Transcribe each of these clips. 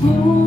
like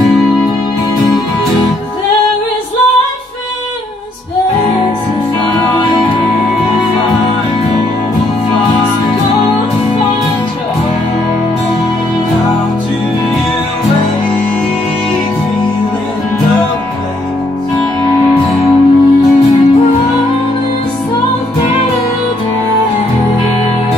There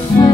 It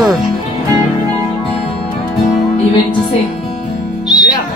ever. You ready to sing? Yeah.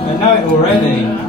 I know it already.